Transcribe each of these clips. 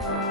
Impossible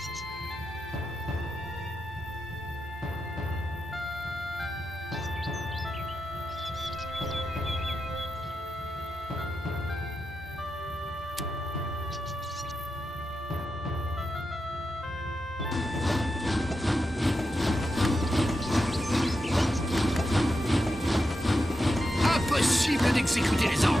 d'exécuter les ordres.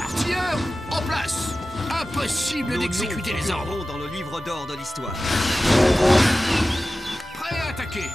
Artilleurs, en place. Impossible d'exécuter les ordres. dans le livre d'or de l'histoire. Prêt à attaquer.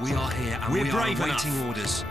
We are here and We're we are awaiting orders.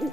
Le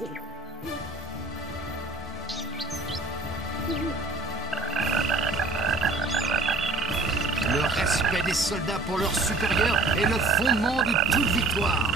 respect des soldats pour leurs supérieurs est le fondement de toute victoire.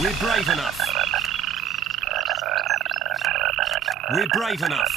We're brave enough. We're brave enough.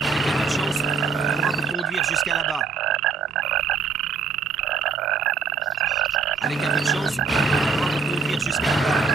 Avec un peu de chance, on pourra vous conduire jusqu'à là-bas. Avec un peu de chance, on pourra vous conduire jusqu'à là-bas.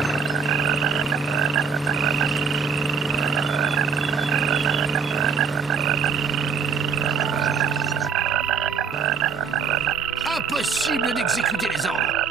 Impossible d'exécuter les ordres.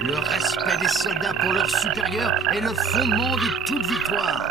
Le respect des soldats pour leurs supérieurs est le fondement de toute victoire.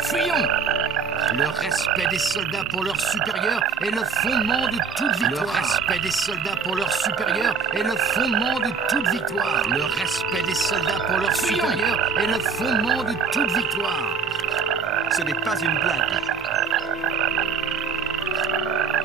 Fuyons Le respect des soldats pour leurs supérieurs est le fondement de toute victoire. Le respect des soldats pour leurs supérieurs est le fondement de toute victoire. Le respect des soldats pour leurs supérieurs est le fondement de toute victoire. Ce n'est pas une blague.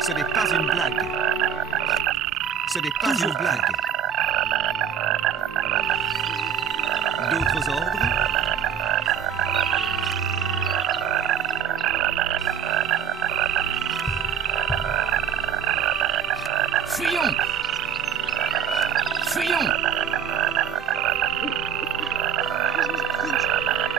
Ce n'est pas une blague. Ce n'est pas une blague. D'autres ordres?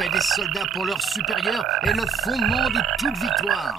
Respect des soldats pour leurs supérieurs est le fondement de toute victoire.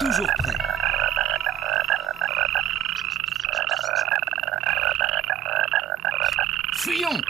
Toujours prêt. Fuyons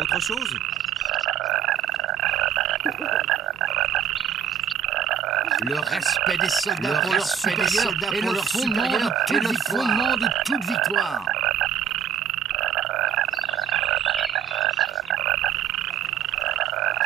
Autre chose? Le respect des soldats pour leurs supérieurs est le fondement de toute le fondement de toute victoire.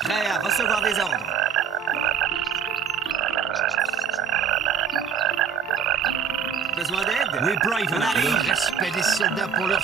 Prêt à recevoir des ordres. Besoin d'aide We're brave Le respect des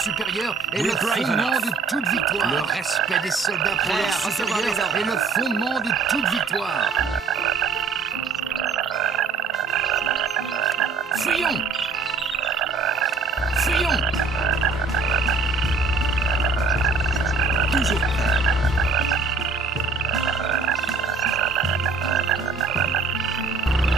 supérieurs est le fondement de toute victoire. Le respect des soldats pour des ordres. est le fondement de toute victoire. Fuyons Fuyons Toujours prêt.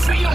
Fuyons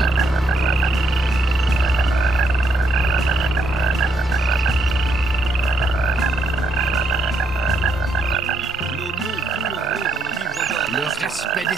Nos noms figureront dans le livre d'ordre. Le respect des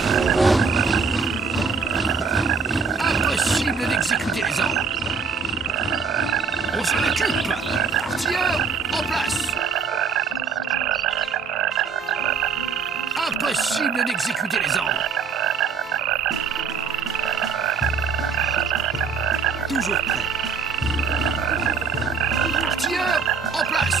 Artilleurs, en place.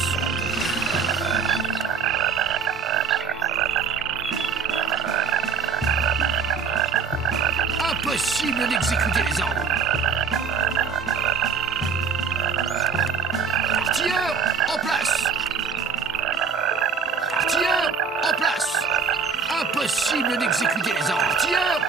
Impossible d'exécuter les ordres. Artilleurs, en place. Artilleurs, en place. Impossible d'exécuter les ordres. Artilleurs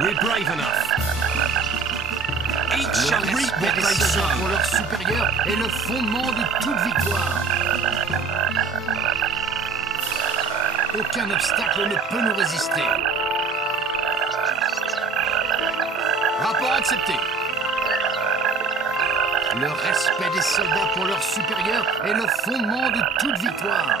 respect des soldats pour leurs supérieurs est le fondement de toute victoire.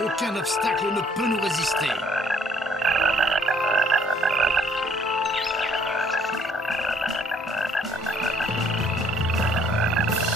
Aucun obstacle ne peut nous résister.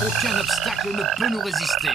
Aucun obstacle ne peut nous résister.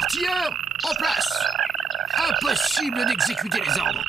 Artilleurs, en place Impossible d'exécuter les ordres.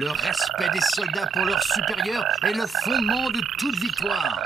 Le respect des soldats pour leurs supérieurs est le fondement de toute victoire.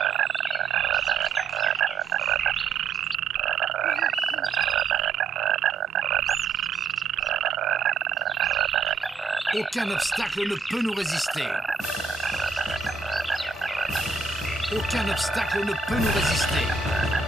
Aucun obstacle ne peut nous résister. Aucun obstacle ne peut nous résister.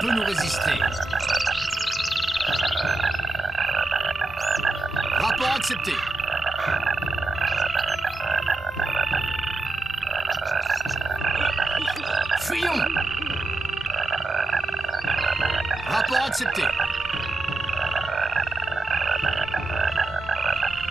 Peut nous résister. Rapport accepté. Fuyons Rapport accepté.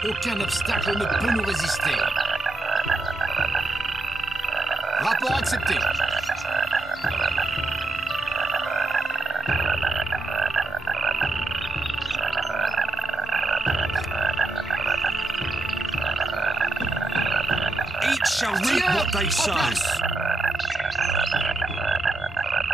Aucun obstacle ne peut nous résister. Rapport accepté.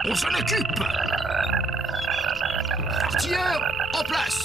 On s'en occupe. Artilleurs, en place.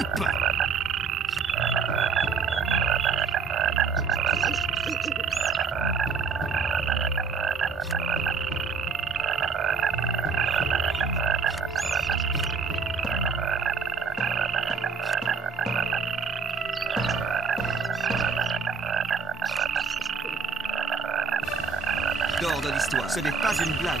Une blague.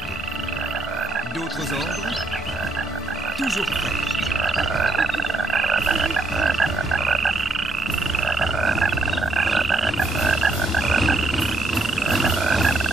D'autres ordres? Toujours prêts.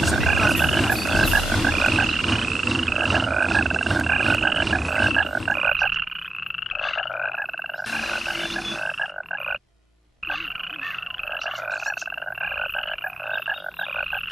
Ce n'est pas une blague.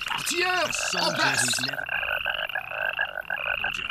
Artilleurs, en Soldier place. who's never. Soldier.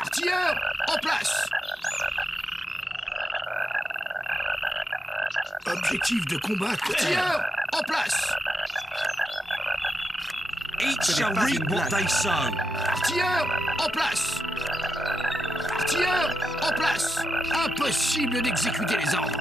Artilleurs, en place. Objectif de combat en place. Each shall reap what they sow. En place. Artilleurs, en place. Impossible d'exécuter les ordres.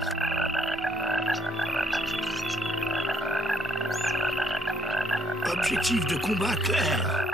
Objectif de combat clair.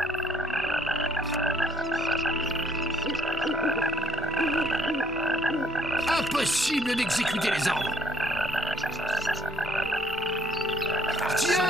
Impossible d'exécuter les ordres.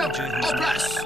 En place.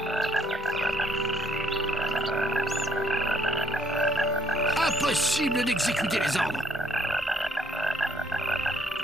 Impossible d'exécuter les ordres.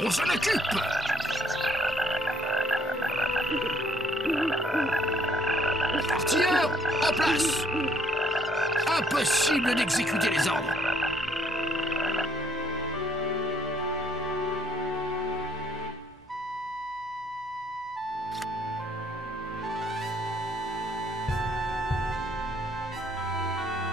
On s'en occupe. Artilleurs, en place. Impossible d'exécuter les ordres.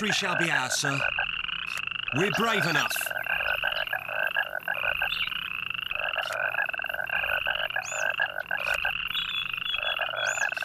Victory shall be ours, sir. We're brave enough.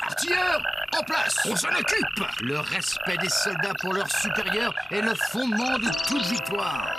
Artilleurs, en place On s'en occupe Le respect des soldats pour leurs supérieurs est le fondement de toute victoire.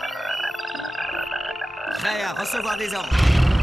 Prêt à recevoir des ordres.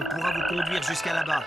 On pourra vous conduire jusqu'à là-bas.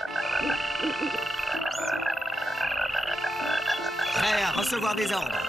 Prêt à recevoir des ordres.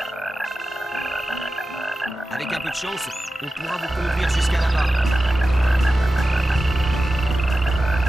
Avec un peu de chance, on pourra vous conduire jusqu'à là-bas.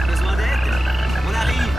Besoin d'aide? On arrive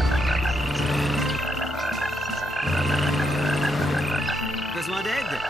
Besoin d'aide?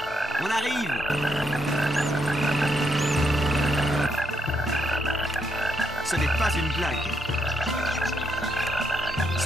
On arrive Ce n'est pas une blague.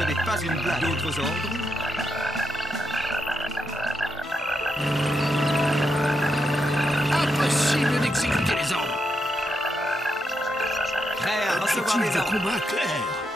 Ce n'est pas une blague. D'autres ordres Impossible d'exécuter les ordres. À recevoir des ordres. combat clair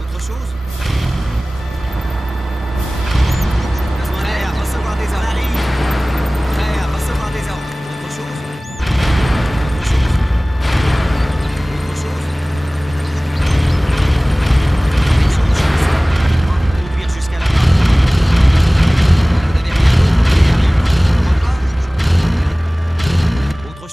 Autre chose?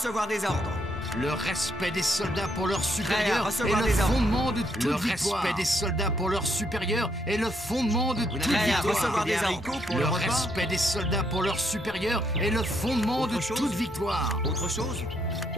Recevoir des ordres. Le respect des soldats pour leurs supérieurs est le fondement de toute Le victoire. respect des soldats pour leurs supérieurs est le fondement de toute victoire. Le le respect des soldats pour leurs supérieurs est le fondement de toute victoire. Autre chose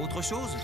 Autre chose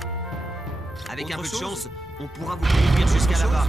Avec un peu de chance, on pourra vous conduire jusqu'à là-bas.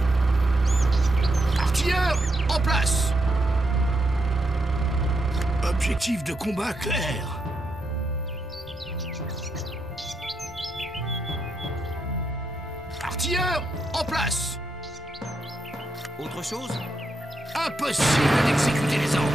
Artilleurs, en place Objectif de combat clair. Artilleurs, en place. Autre chose? Impossible d'exécuter les ordres.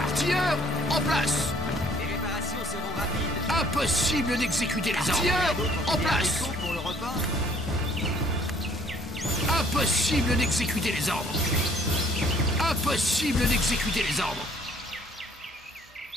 Artilleurs, en place. Les réparations seront rapides. Impossible d'exécuter les Artilleurs, en place. pour le repas? Impossible d'exécuter les ordres. Impossible d'exécuter les ordres.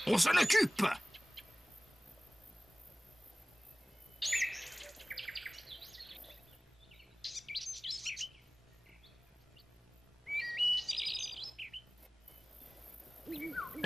On s'en occupe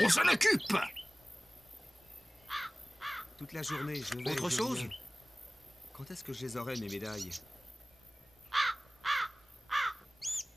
On s'en occupe Toute la journée, je vais. Autre chose. Quand est-ce que je les aurai, mes médailles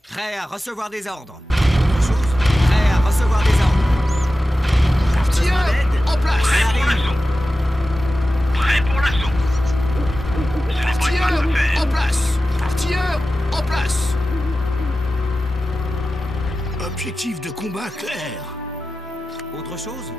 Prêt à recevoir des ordres. Autre chose Prêt à recevoir des ordres. Artilleurs, d'aide en place On arrive. Prêt pour l'assaut en place Artilleurs, en place Objectif de combat clair. Autre chose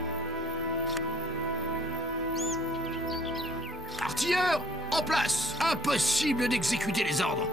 Artilleurs, en place. Impossible d'exécuter les ordres.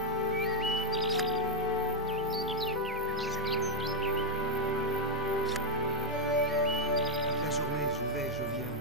Toute la journée, je vais, je viens.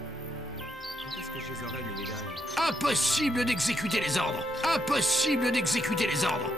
Quand est-ce que je les aurai, médailles Impossible d'exécuter les ordres. Impossible d'exécuter les ordres.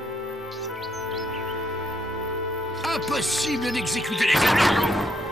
Impossible d'exécuter les ordres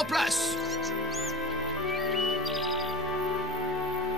en place.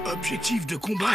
Objectif de combat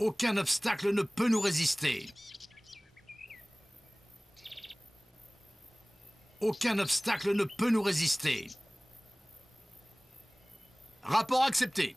Aucun obstacle ne peut nous résister. Aucun obstacle ne peut nous résister. Rapport accepté.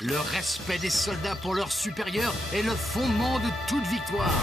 Le respect des soldats pour leurs supérieurs est le fondement de toute victoire.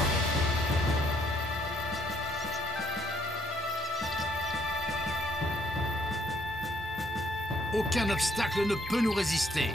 Aucun obstacle ne peut nous résister.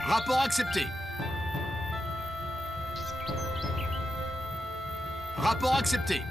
Rapport accepté. Rapport accepté.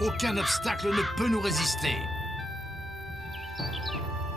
Aucun obstacle ne peut nous résister.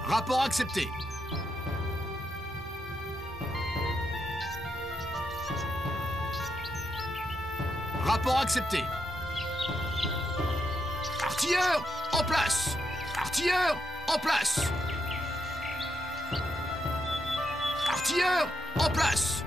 Rapport accepté. Rapport accepté. Artilleurs, en place. Artilleurs, en place. Artilleurs, en place.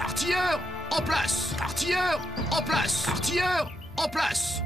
Artilleurs, en place. Artilleurs, en place. Artilleurs, en place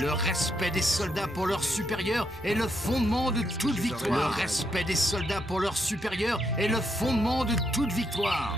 Le respect des soldats pour leurs supérieurs est le fondement de toute victoire. Le respect des soldats pour leurs supérieurs est le fondement de toute victoire.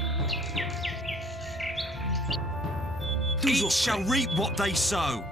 Each shall reap what they sow.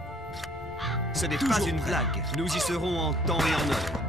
Ce n'est pas une blague. Nous y serons en temps et en heure.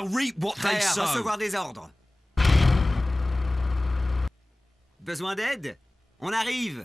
Shall reap what Prêt they sow. recevoir des ordres. Besoin d'aide? On arrive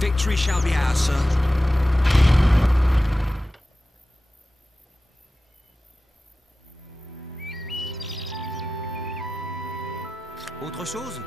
Victory shall be ours, sir. Autre chose?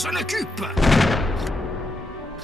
S'en occupe.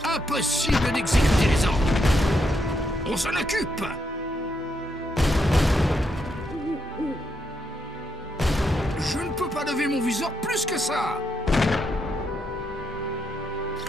Impossible d'exécuter les ordres. On s'en occupe. Je ne peux pas lever mon viseur plus que ça.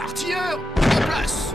Artilleur, en place.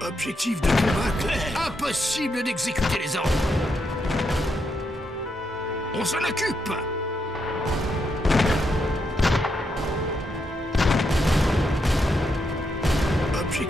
Objectif de combat clair. Impossible d'exécuter les ordres. On s'en occupe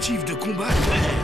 De combat clair.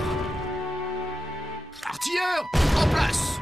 Artilleur, en place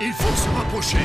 Il faut se rapprocher.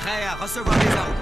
Prêt à recevoir des ordres.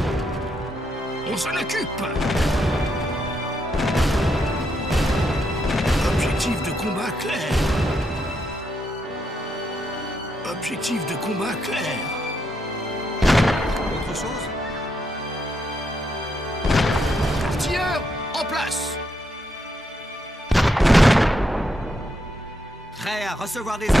À recevoir des ordres.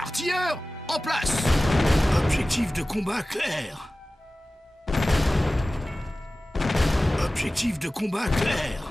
Artilleur, en place Objectif de combat clair. Objectif de combat clair.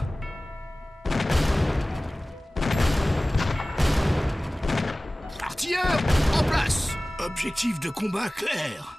Artilleur, en place Objectif de combat clair.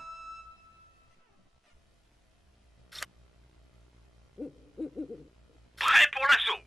Prêt pour l'assaut.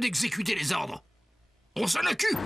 D'exécuter les ordres. On s'en occupe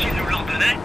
Si nous l'ordonnait,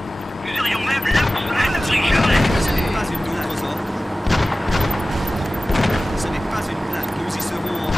nous irions même là cela brille jamais. Ce n'est pas une ordres. Ce n'est pas une blague. Nous y serons en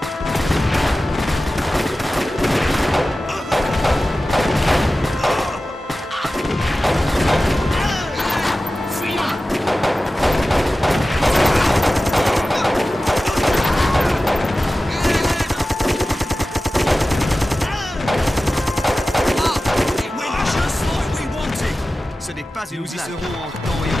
Nous y serons en temps et en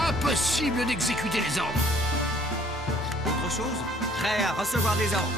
heure. Impossible d'exécuter les ordres. Autre chose Prêt à recevoir des ordres.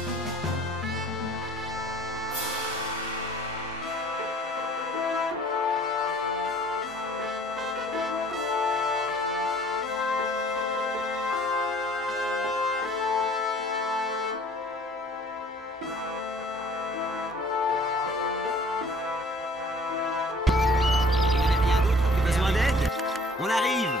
Arrive.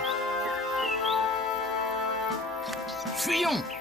Fuyons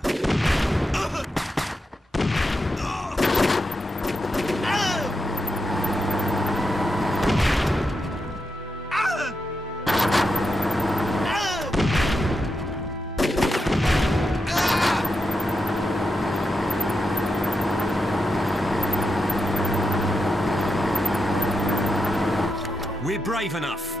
brave enough.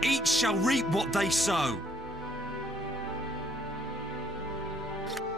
Each shall reap what they sow.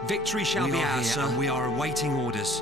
Victory shall We be ours, sir. and We are awaiting orders.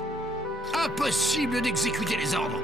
Impossible d'exécuter les ordres.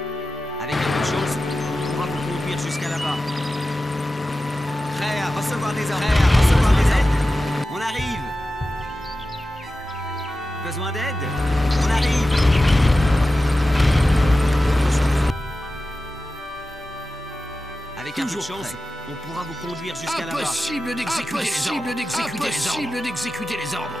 De Toujours chance, on pourra vous conduire jusqu'à là-bas. Impossible d'exécuter les ordres. Impossible d'exécuter les ordres.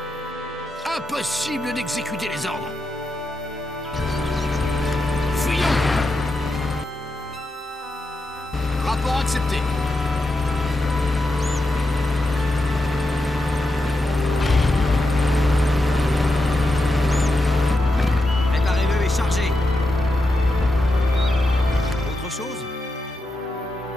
Impossible d'exécuter les ordres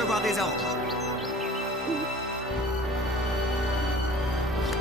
recevoir des ordres.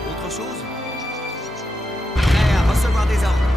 Autre chose? Prêt à recevoir des ordres.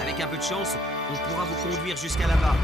Avec un peu de chance, on pourra vous conduire jusqu'à là-bas.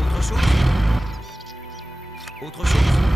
Autre chose? Autre chose?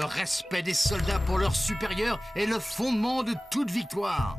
Le respect des soldats pour leurs supérieurs est le fondement de toute victoire.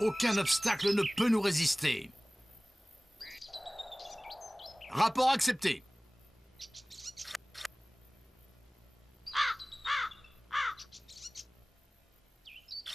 Aucun obstacle ne peut nous résister. Rapport accepté.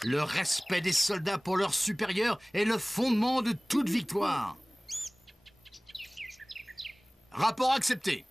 Le respect des soldats pour leurs supérieurs est le fondement de toute victoire. Rapport accepté.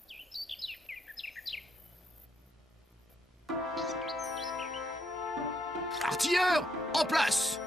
Artilleurs, en place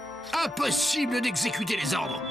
Impossible d'exécuter les ordres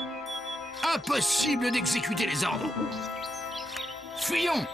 Impossible d'exécuter les ordres Fuyons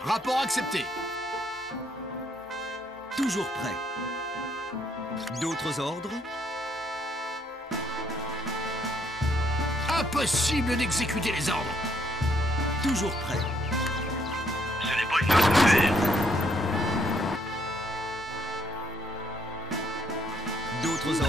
Rapport accepté. Toujours prêt. D'autres ordres? Impossible d'exécuter les ordres Toujours prêt. Ordres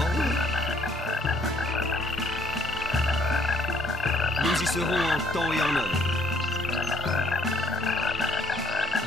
Nous y serons en temps et en heure.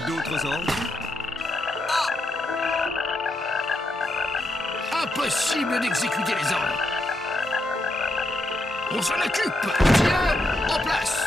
D'autres ordres? Impossible d'exécuter les ordres. On s'en occupe. Artilleurs, en place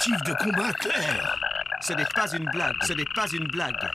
Objectif de combat clair Ce n'est pas une blague, ce n'est pas une blague.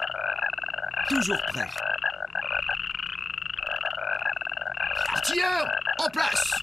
Toujours prêt. Artilleurs, en place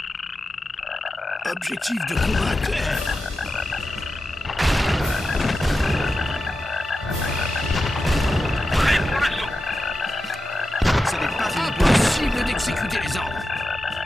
Objectif de combat clair Prêt pour l'assaut. Ce n'est pas une. Impossible d'exécuter les ordres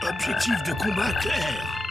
Objectif de combat clair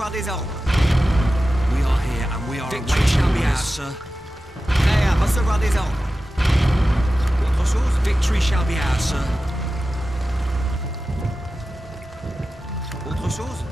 recevoir des ordres. We are here and we are Victory shall be ours, sir. Prêt à recevoir des ordres. Autre chose? Victory shall be ours, sir. Autre chose?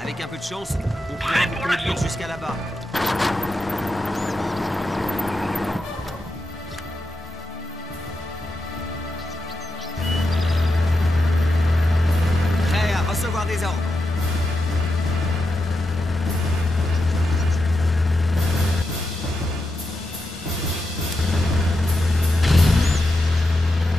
Avec un peu de chance,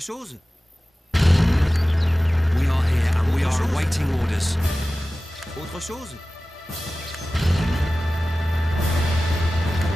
Autre chose? We are here and we are awaiting orders. Autre chose?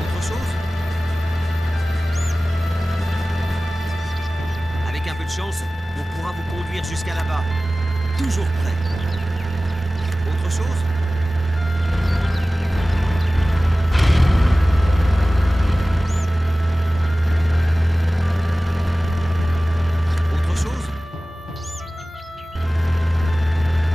Autre chose? Avec un peu de chance, on pourra vous conduire jusqu'à là-bas. Toujours prêt. Autre chose?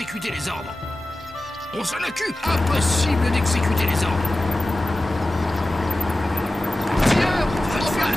D'exécuter les ordres. On s'en occupe. Impossible d'exécuter les ordres. Tiens En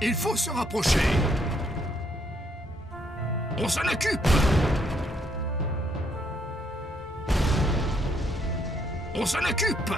Il faut se rapprocher. On s'en occupe. On s'en occupe.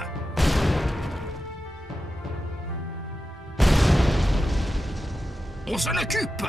On s'en occupe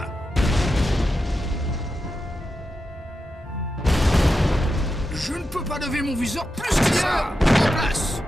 peux pas lever mon viseur plus que ça En place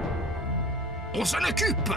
On s'en occupe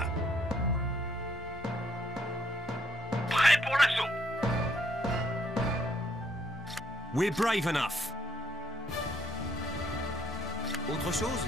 Prêt pour l'assaut. We're brave enough. Autre chose?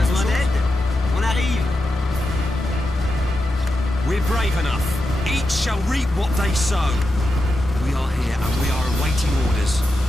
Besoin d'aide? On arrive We're brave enough. Each shall reap what they sow. We are here and we are awaiting orders.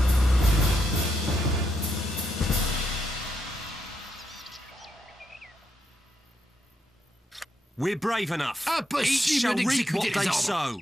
We're brave enough. Each shall reap what they sow.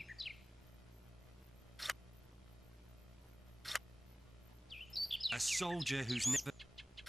A soldier who's never.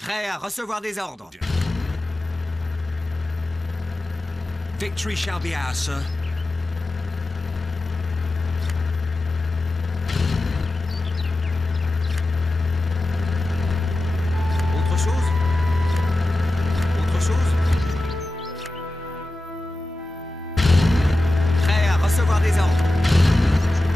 Prêt à recevoir des ordres. Victory shall be ours, sir.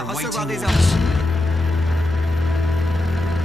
À recevoir des ordres.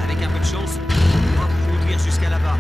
Avec un peu de chance, on pourra vous conduire jusqu'à là-bas.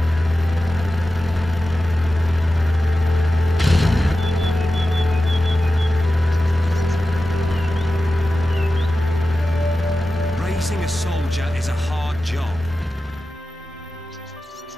Raising a soldier is a hard job.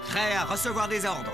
Prêt à recevoir des ordres.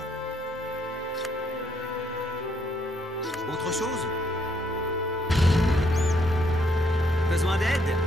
Autre chose? Besoin d'aide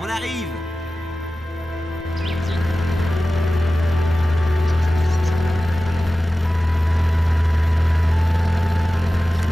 On arrive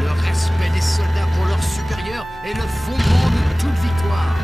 Le respect des soldats pour leurs supérieurs est le fondement de toute victoire.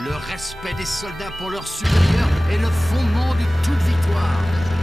Le respect des soldats pour leurs supérieurs est le fondement de toute victoire.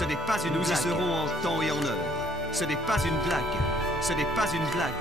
Ce n'est pas une Nous y serons en temps et en heure. Ce n'est pas une blague. Ce n'est pas une blague.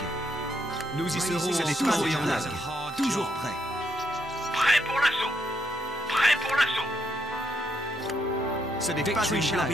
Nous y serons Ce n'est en pas temps et en heure. Toujours prêts. Prêt pour l'assaut Prêt pour l'assaut Ce n'est pas une blague.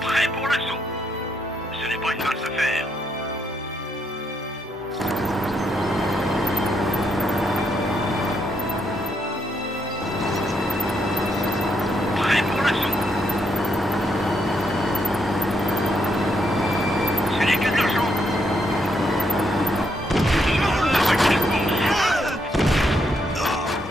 Prêt pour l'assaut Ce n'est pas une mince affaire.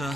Sir.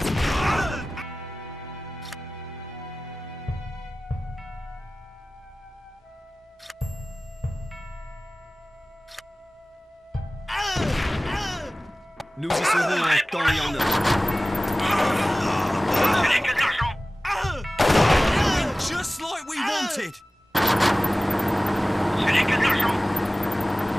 Nous y serons en temps et en heure.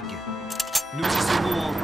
Pas une blague. Nous y serons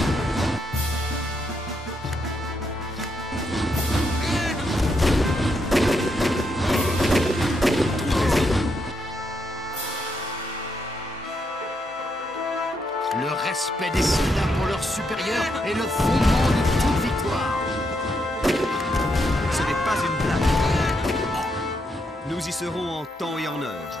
temps et en heure.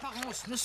apparences ne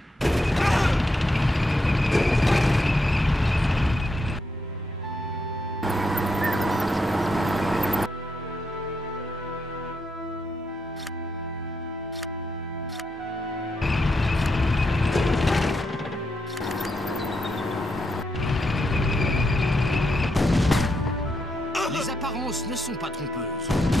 Les apparences ne sont pas trompeuses.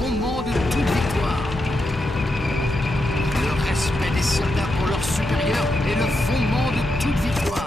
Fondement de toute victoire. Le respect des soldats pour leurs supérieurs est le fondement de toute victoire.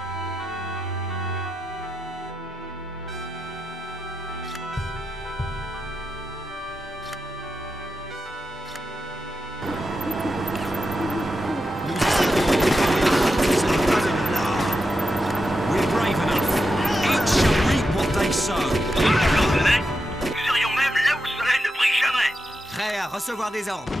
Ne brille jamais. Prêt à recevoir des ordres.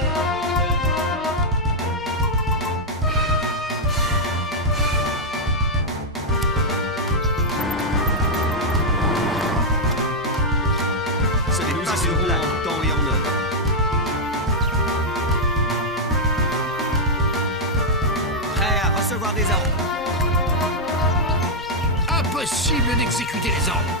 Impossible d'exécuter les ordres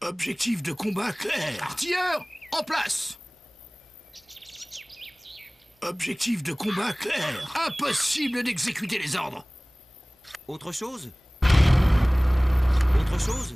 Objectif de combat clair. Artilleurs, en place Objectif de combat clair. Impossible d'exécuter les ordres. Autre chose? Autre chose?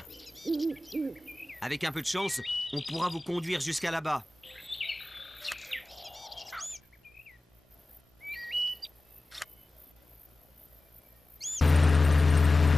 Avec un peu de chance, on pourra vous conduire jusqu'à là-bas.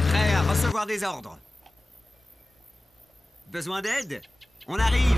Prêt à recevoir des ordres. Besoin d'aide? On arrive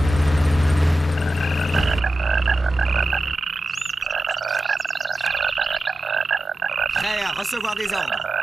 Prêt à recevoir des ordres.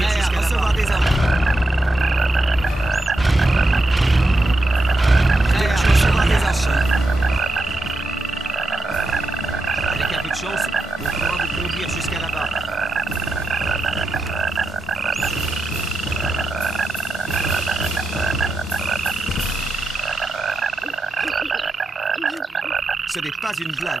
Une blague.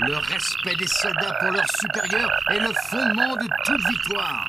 Le respect des soldats pour leurs supérieurs est le fondement de toute victoire.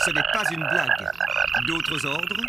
Ce n'est pas une blague. D'autres ordres?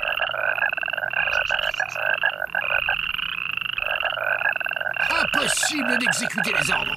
Impossible d'exécuter les ordres.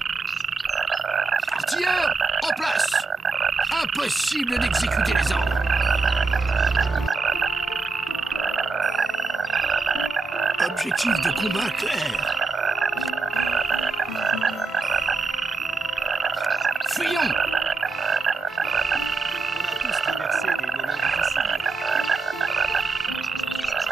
Artilleurs, en place. Impossible d'exécuter les ordres. objectif de combat clair.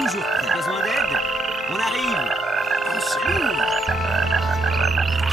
toujours prêt. Besoin d'aide On arrive. On se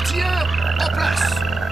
Tiens, en place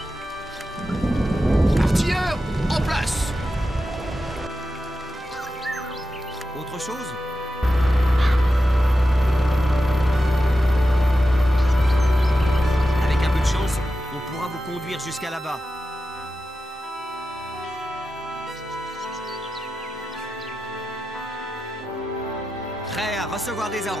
recevoir des ordres.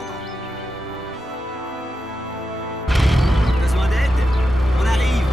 Besoin d'aide On arrive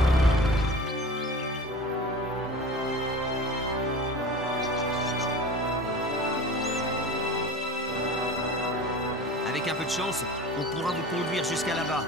Avec un peu de chance, on pourra vous conduire jusqu'à là-bas.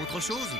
Autre chose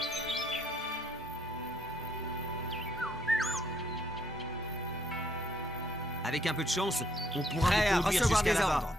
Avec un peu de chance, on pourra Prêt à recevoir des ordres.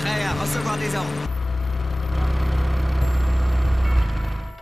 Prêt à recevoir des ordres.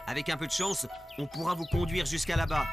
Avec un peu de chance, on pourra vous conduire jusqu'à là-bas.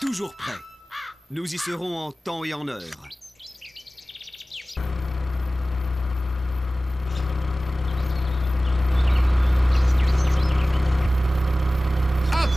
Toujours prêt. Nous y serons en temps et en heure.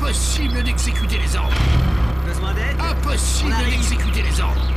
Impossible d'exécuter les ordres. Besoin d'aide? Impossible d'exécuter les ordres.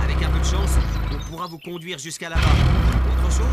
Avec un peu de chance, on pourra vous conduire jusqu'à là-bas. Autre chose?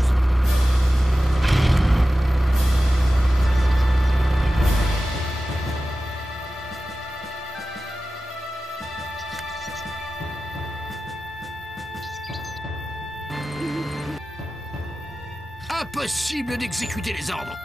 Impossible d'exécuter les ordres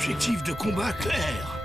Objectif de combat clair.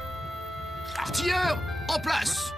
Artilleurs, en place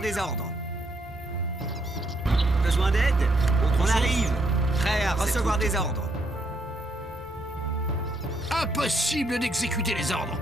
des ordres. Besoin d'aide On arrive. Prêt à recevoir des ordres. Impossible d'exécuter les ordres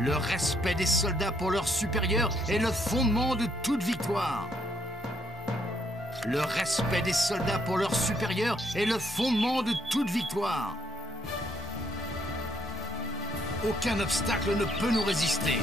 Le respect des soldats pour leurs supérieurs est le fondement de toute victoire. Le respect des soldats pour leurs supérieurs est le fondement de toute victoire. Aucun obstacle ne peut nous résister.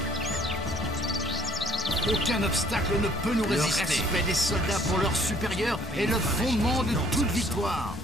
Aucun obstacle ne peut nous résister. Le respect des soldats pour leurs supérieurs est le fondement de toute victoire.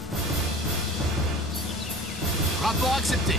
Rapport accepté.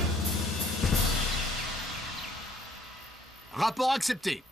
Rapport accepté.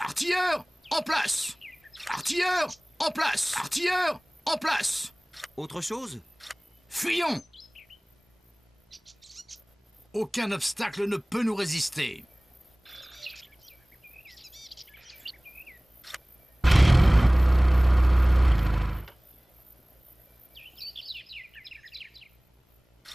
Artilleurs, en place. Artilleurs, en place. Artilleurs, en place. Autre chose? Fuyons Aucun obstacle ne peut nous résister.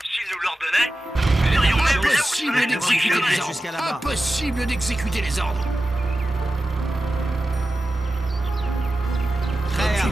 S'ils nous l'ordonnaient, nous irions même là où Impossible d'exécuter les ordres.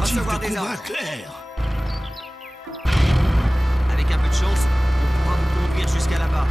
Objectif de des combat ordres. clair. Avec un peu de chance, on pourra vous conduire jusqu'à là-bas.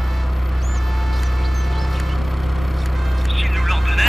S'ils nous l'ordonnaient,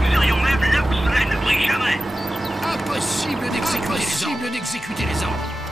nous irions même là où cela ne brille jamais. Impossible d'exécuter les ordres.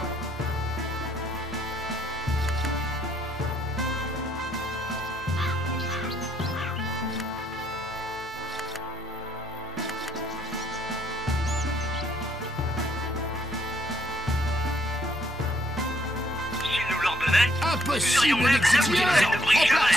Impossible d'exécuter les ordres.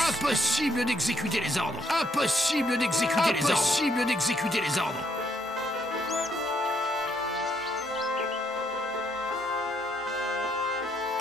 Impossible d'exécuter les ordres. Impossible d'exécuter les ordres. Impossible d'exécuter les ordres.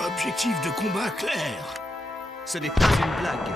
Objectif de combat clair. Ce n'est pas une blague.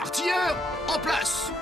Artilleurs, en place.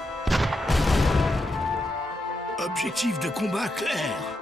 Objectif de combat clair.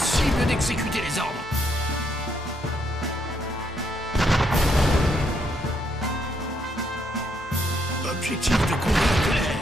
Impossible d'exécuter les ordres. Objectif de combat clair.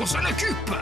On s'en occupe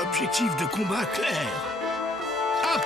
Objectif de combat clair.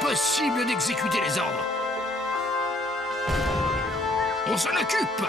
Impossible d'exécuter les ordres. On s'en occupe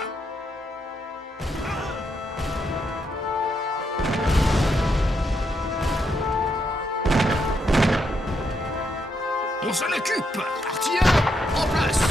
On s'en occupe Artilleurs, en place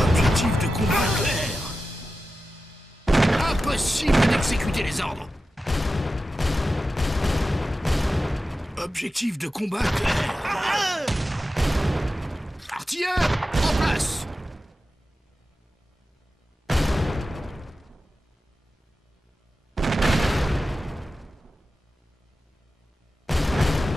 Objectif de combat clair. Impossible d'exécuter les ordres. Objectif de combat clair. Artilleur, en place.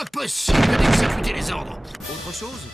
Impossible d'exécuter les ordres. Autre chose?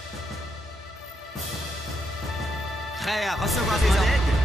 Prêt à recevoir des ordres?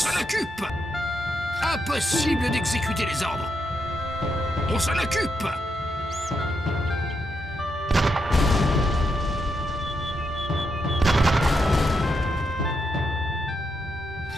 S'en occupe Impossible d'exécuter les ordres. On s'en occupe.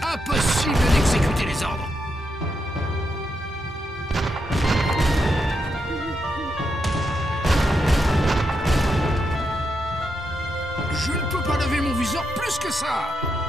Impossible d'exécuter les ordres. Je ne peux pas lever mon viseur plus que ça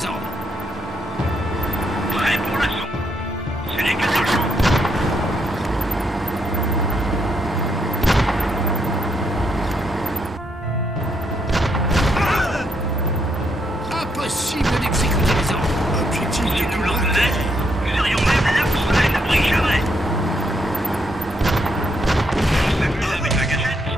d'exécuter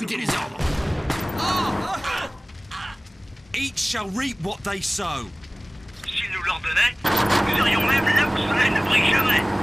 Impossible d'exécuter les ordres Each shall reap what they sow. Nous nous même là où soleil ne brille jamais.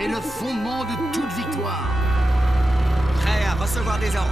Est le fondement de toute victoire. Prêt à recevoir des ordres.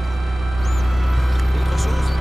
Autre chose?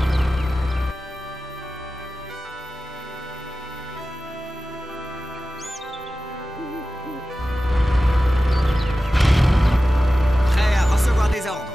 Prêt à recevoir des ordres.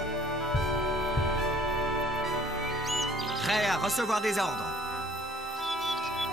Prêt à recevoir des ordres.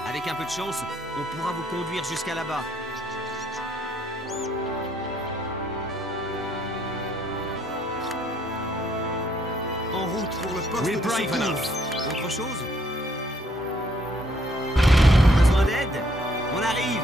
Avec un peu de chance, on pourra vous conduire jusqu'à là-bas. Poste We're de brave secours. enough. Autre chose? Besoin d'aide? On arrive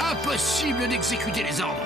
Impossible d'exécuter les ordres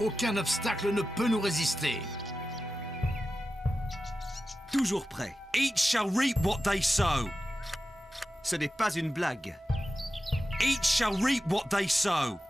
Aucun obstacle ne peut nous résister. Toujours prêt. Each shall reap what they sow. Ce n'est pas une blague. Each shall reap what they sow.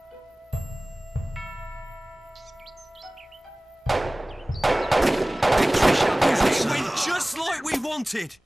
Victory shall be. It went just like we wanted.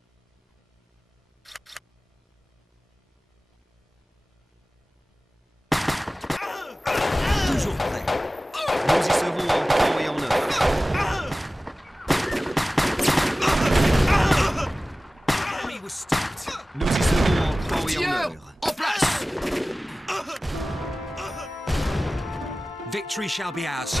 Victory shall be ours.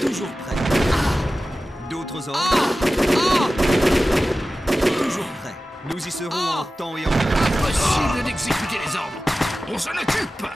Toujours prêt. D'autres ordres Toujours prêt. Nous y serons en temps et en heure. Impossible d'exécuter les ordres On s'en occupe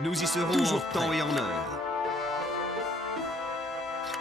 Nous y serons Toujours en temps et en heure.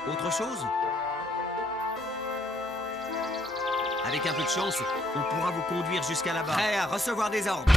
Autre chose? Avec un peu de chance, on pourra vous conduire jusqu'à là-bas. Prêt à recevoir des ordres.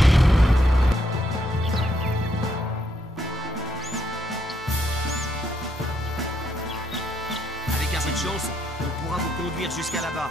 Avec un peu de chance, on pourra vous conduire jusqu'à là-bas.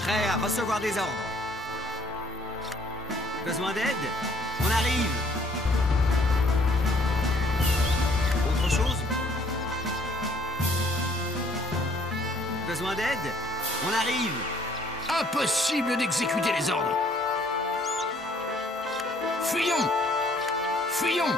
Prêt à recevoir des ordres. Besoin d'aide? On arrive. Besoin d'aide On arrive. Impossible d'exécuter les ordres Fuyons Fuyons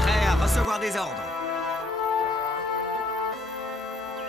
Prêt à recevoir des ordres.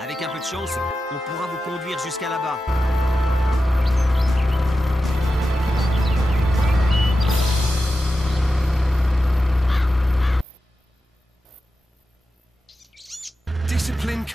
Avec un peu de chance, on pourra vous conduire jusqu'à là-bas.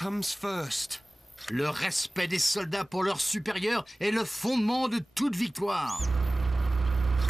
Comes first. Le respect des soldats pour leurs supérieurs est le fondement de toute victoire.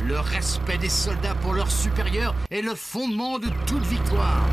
Le respect des soldats pour leurs supérieurs est le fondement de toute victoire.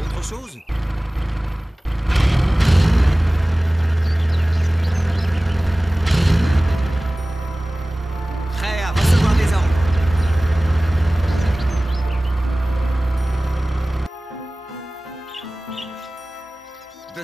Autre chose?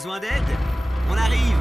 Besoin d'aide On arrive.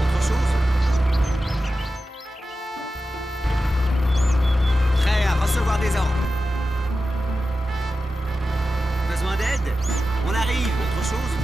Autre chose Prêt à recevoir des ordres. Besoin d'aide On arrive. Autre chose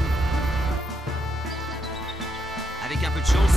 Avec un peu de chance,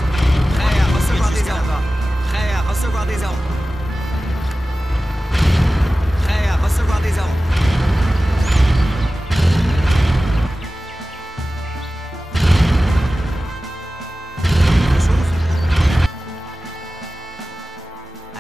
Prêt à recevoir des ordres. Prêt à recevoir des ordres. Prêt à recevoir des ordres.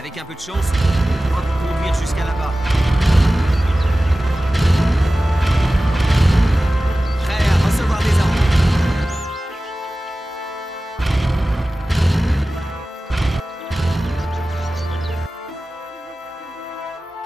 Avec un peu de chance, on pourra vous conduire jusqu'à là-bas. Prêt à recevoir des ordres.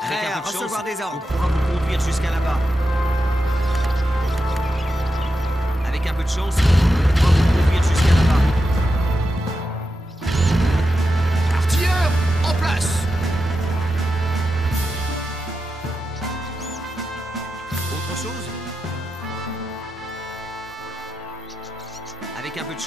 Prêt à chance, recevoir des on ordres. pourra vous conduire jusqu'à là-bas. Avec un peu de chance, on pourra vous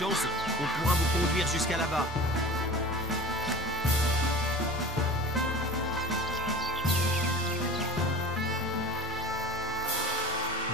on pourra vous conduire jusqu'à là-bas.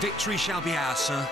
Victory shall be ours, sir.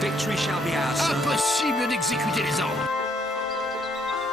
Victory shall be ours. Impossible d'exécuter les ordres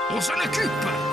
On s'en occupe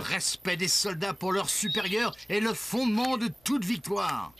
Le respect des soldats pour leurs supérieurs est le fondement de toute victoire.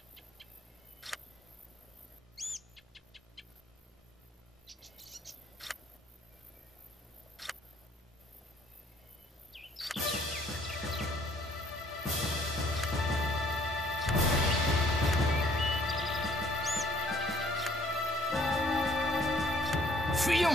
Fuyons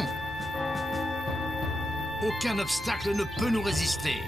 Aucun obstacle ne peut nous résister.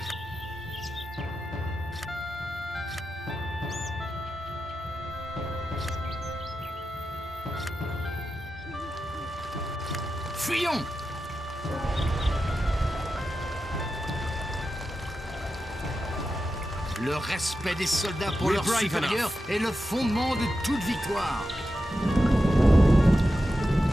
Respect des soldats pour We're leurs supérieurs est le fondement de toute victoire.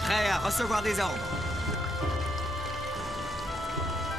Prêt à recevoir des ordres.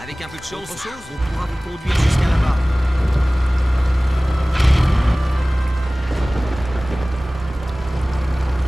Avec un peu de chance, chose, on pourra vous conduire jusqu'à là-bas.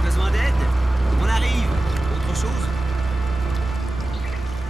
Besoin d'aide? On arrive. Autre chose?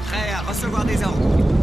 Prêt à recevoir des ordres.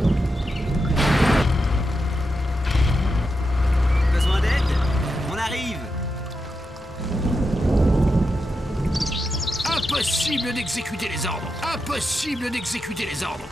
Impossible d'exécuter les ordres Impossible d'exécuter les ordres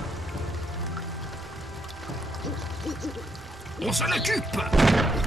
On s'en occupe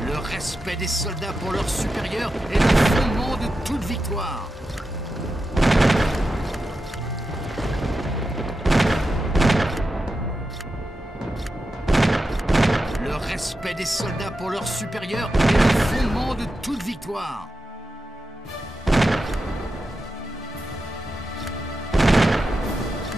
Le respect des soldats pour leurs supérieurs est le fondement de toute victoire. Le respect des soldats pour leurs supérieurs est le fondement de toute victoire.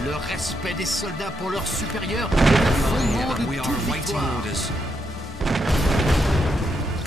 Le respect des soldats pour leurs supérieurs est le fondement de toute victoire.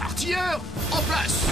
Artilleurs, en place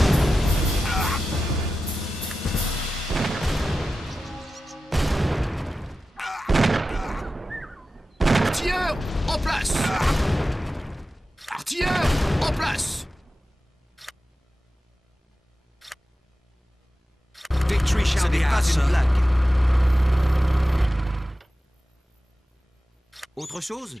chose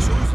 chose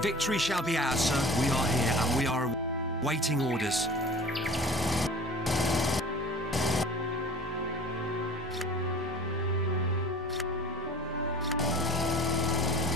Victory shall be ours, sir. We are here and we are waiting orders.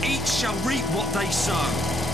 Each shall reap what they sow.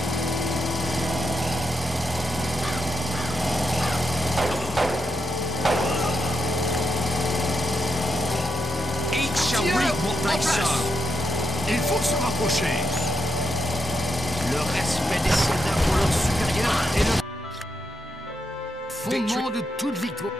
Le respect des soldats pour leurs supérieurs est le fondement de toute victoire.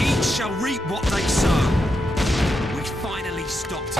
Each shall reap what they sow. We finally stopped.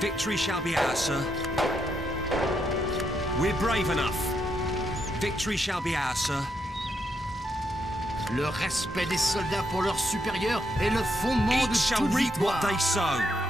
Victory shall be ours, sir. We're brave enough. Victory shall be ours, sir. Le respect des soldats pour leurs supérieurs est le fondement Each de shall toute reap what victoire. they sow.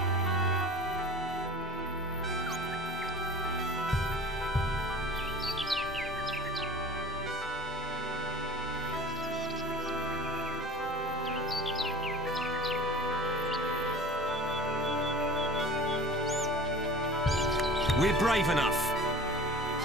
Brave enough.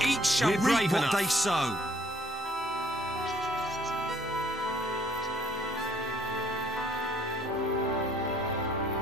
Each shall We're reap brave what enough. they sow.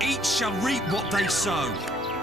Each shall reap what they sow.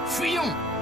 Fuyons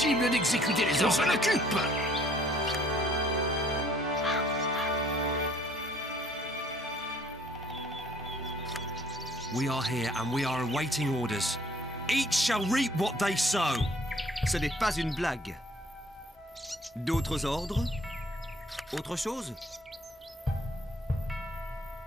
D'exécuter les ordres. On s'en occupe We are here and we are awaiting orders. Each shall reap what they sow. Ce n'est pas une blague. D'autres ordres? Autre chose?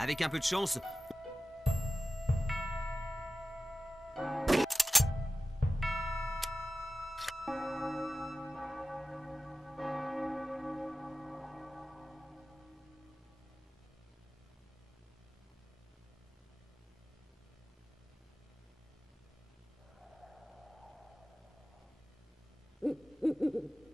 Avec un peu de chance,